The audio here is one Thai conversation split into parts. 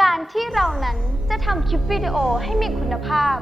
การที่เรานั้นจะทำคลิปวิดีโอให้มีคุณภาพ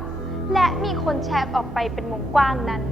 และมีคนแชร์ออกไปเป็นวงกว้างนั้น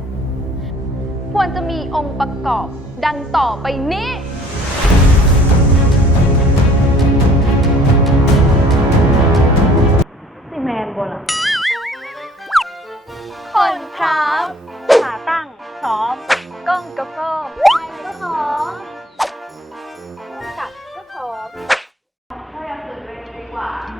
ควรจะมีองค์ประกอบดังต่อไปนี้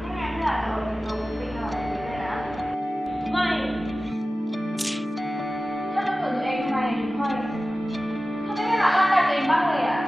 ไม่งั้นเพื่อนจะอดนมปิ้งอะไรนี้เลยนะ ไม่ถ้าจะฝึกตัวเองทำไมค่อยเขาไม่ได้รักร่างกายตัวเองบ้างเลยอะ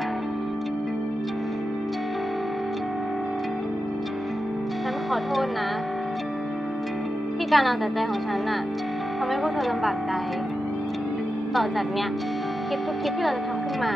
ฉันขอโทษนะ ที่การเอาแต่ใจของฉันน่ะทำให้พวกเธอลำบากใจ ต่อจากเนี้ยคลิปทุกคลิปที่เราจะทำขึ้นมา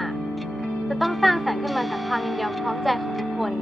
จะต้องสร้างสรรค์ขึ้นมาจากความยินยอมพร้อมใจของทุกคน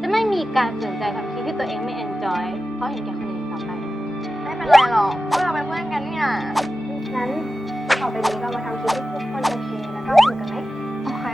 จะไม่มีการฝืนใจทำคลิปที่ตัวเองไม่เอนจอยเพราะเห็นแก่คนอื่นต่อไป ไม่เป็นไรหรอกพวกเราเป็นเพื่อนกันเนี่ยงั้นต่อไปนี้เรามาทำคลิปที่ทุกคนโอเคแล้วก็สนุกกันไหมโอเค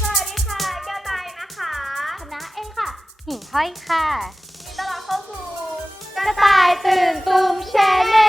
สวัสดีค่ะแก้วตายนะคะคณะเองค่ะหิ่งห้อยค่ะ ยินดีต้อนรับเข้าสู่กระต่ายตื่นตูมแชนแน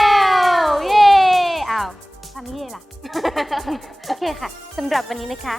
โอเคค่ะสำหรับวันนี้นะคะ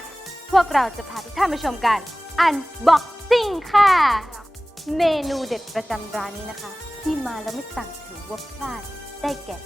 พวกเราจะพาทุกท่านไปชมกัน Unboxing ค่ะ เมนูเด็ดประจำร้านนี้นะคะ ที่มาแล้วไม่สั่งถือว่าพลาด ได้แก่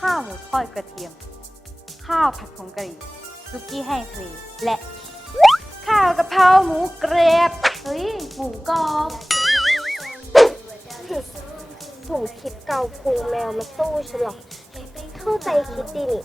ข้าวหมูทอดกระเทียม ข้าวผัดผงกะหรี่ซุกี้แห้งทะเลและ ข้าวกะเพราหมูเกรบเฮ้ยหมูกรอบถุงคิดเกาพุงแมวมาสู้ฉันหรอเข้าใจคิดดีนี่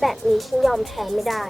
แบบนี้ฉันยอมแพ้ไม่ได้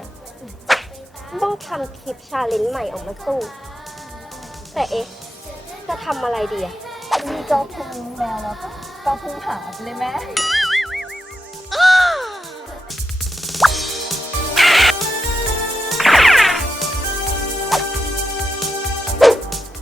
ต้องทำคลิปชาเลนจ์ใหม่ออกมาสู้ แต่เอ๊ะ จะทำอะไรดีอะมีเกาพุงแมวแล้วก็เกาพุงหาไปเลยแม่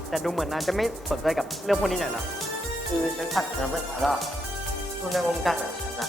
แต่ดูเหมือนนายจะไม่สนใจกับเรื่องพวกนี้หน่อยนะ คือฉันผัดน้ำมันแล้วดูในวงการหนังฉันนะ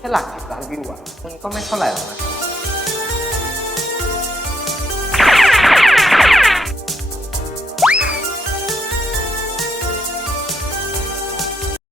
แค่หลักสิบล้านวิวอะมันก็ไม่เท่าไหร่หรอกนะ